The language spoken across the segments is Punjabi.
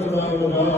ਸਦਾ ਗੁਰੂ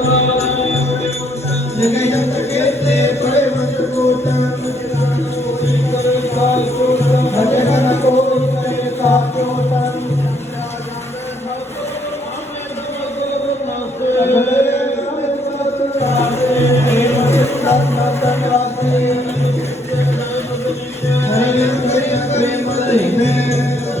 Amen.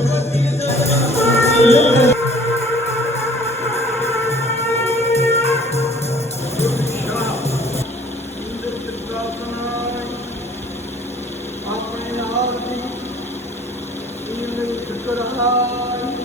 ਜੀਵਨ ਠਕਰਾਈ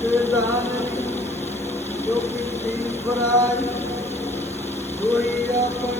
ਤੇ ਦਾਨ ਜੋ ਕਿ ਦੀਨ ਕੋਈ ਆਪਨ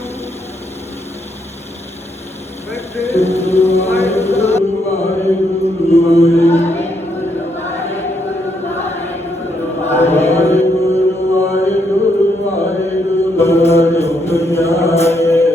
ਬੈਠੇ ਵਾਹਿਗੁਰੂ Thank you. ਅੰਦਰ ਸਭ ਕੋ ਬਾਹਰ ਪੁਨਾ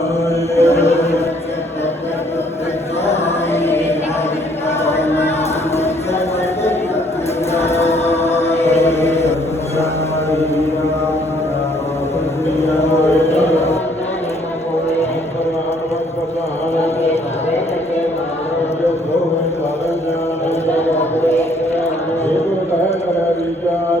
ਜੇ ਕੋ ਕਹਿ ਕਰ ਵਿਚਾਰ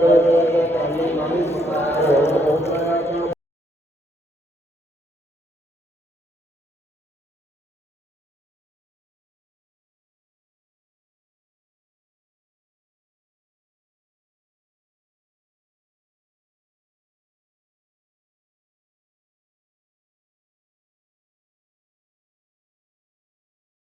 ਭਾਈ ਮਾਨੀ ਸੁਣਾ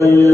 ਆਚਾਰ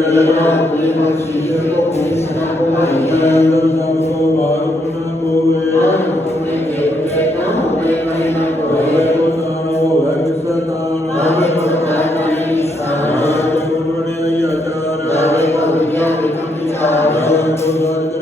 ਹੋਵੇ